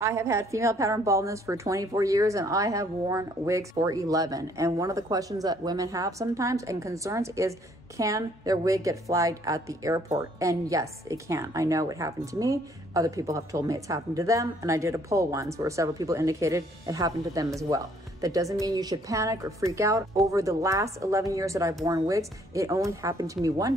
I have had female pattern baldness for 24 years and I have worn wigs for 11. And one of the questions that women have sometimes and concerns is can their wig get flagged at the airport? And yes, it can. I know it happened to me. Other people have told me it's happened to them. And I did a poll once where several people indicated it happened to them as well. That doesn't mean you should panic or freak out. Over the last 11 years that I've worn wigs, it only happened to me one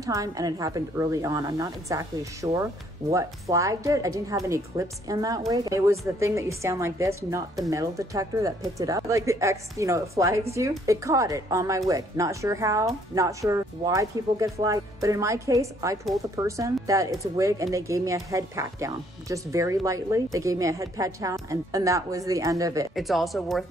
time and it happened early on. I'm not exactly sure what flagged it. I didn't have any clips in that wig. It was the thing that you stand like this, not the metal detector that picked it up. Like the X, you know, it flags you. It caught it on my wig. Not sure how, not sure why people get flagged. But in my case, I told the person that it's a wig and they gave me a head pat down, just very lightly. They gave me a head pat down and, and that was the end of it. It's also worth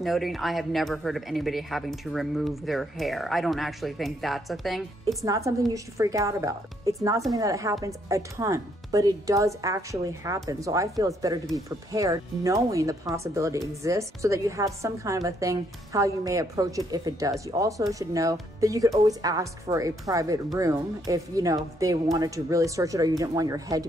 noting, I have never heard of anybody having to remove their hair. I don't actually think that's a thing. It's not something you should freak out about. It's not something that happens a ton, but it does actually happen. So I feel it's better to be prepared knowing the possibility exists so that you have some kind of a thing how you may approach it if it does. You also should know that you could always ask for a private room if, you know, they wanted to really search it or you didn't want your head to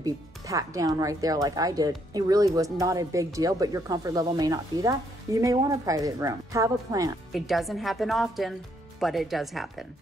be pat down right there like I did. It really was not a big deal, but your comfort level may not be that. You may want a private room. Have a plan. It doesn't happen often, but it does happen.